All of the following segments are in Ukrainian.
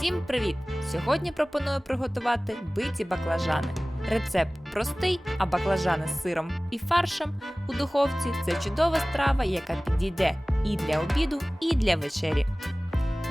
Всім привіт! Сьогодні пропоную приготувати биті баклажани. Рецепт простий, а баклажани з сиром і фаршем у духовці це чудова страва, яка підійде і для обіду, і для вечері.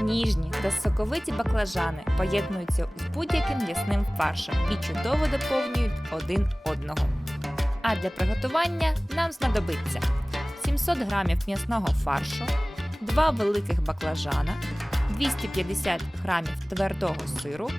Ніжні та соковиті баклажани поєднуються з будь-яким м'ясним фаршем і чудово доповнюють один одного. А для приготування нам знадобиться 700 г м'ясного фаршу, 2 великих баклажана, 250 г твердого сиру,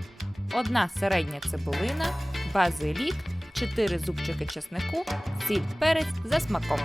1 середня цибулина, базилік, 4 зубчики чеснику, сіль перець за смаком.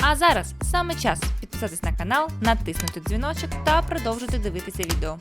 А зараз саме час підписатись на канал, натиснути дзвіночок та продовжити дивитися відео.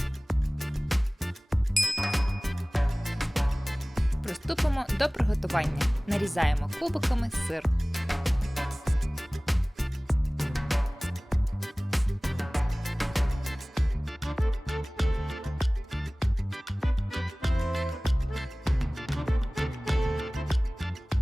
Приступимо до приготування. Нарізаємо кубиками сир.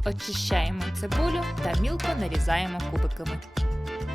Очищаємо цибулю та мілко нарізаємо кубиками.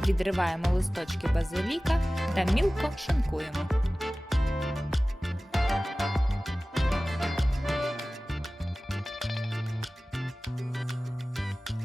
Відриваємо листочки базиліка та мілко шинкуємо.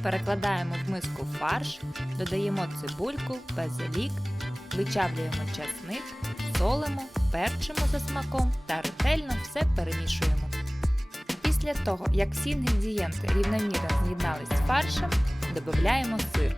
Перекладаємо в миску фарш, додаємо цибульку, базилік, вичавлюємо часник, солимо, перчимо за смаком та ретельно все перемішуємо. Після того, як всі інгредієнти рівномірно з'єднались з фаршем, додаємо сир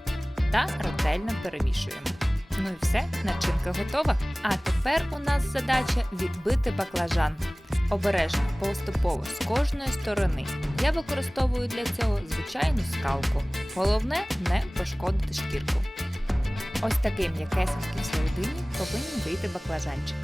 та ретельно перемішуємо. Ну і все, начинка готова. А тепер у нас задача відбити баклажан. Обережно, поступово з кожної сторони. Я використовую для цього звичайну скалку. Головне не пошкодити шкірку. Ось таким м'якесеньким всередині повинен вийти баклажанчик.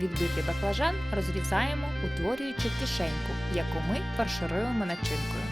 Відбитий баклажан розрізаємо, утворюючи кишеньку, яку ми фаршируємо начинкою.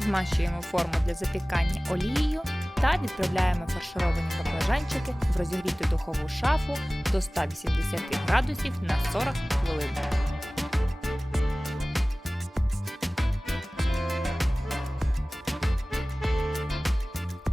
Змащуємо форму для запікання олією та відправляємо фаршировані баклажанчики в розігріту духову шафу до 180 градусів на 40 хвилин.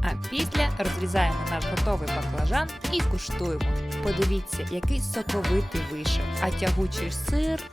А після розрізаємо наш готовий баклажан і куштуємо. Подивіться, який соковитий вийшов, а тягучий сир,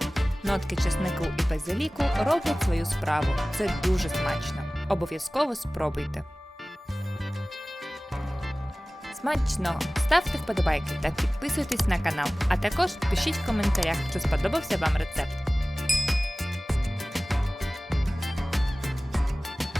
нотки чеснику і базиліку роблять свою справу. Це дуже смачно. Обов'язково спробуйте. Смачного! Ставте вподобайки та підписуйтесь на канал, а також пишіть в коментарях, чи сподобався вам рецепт.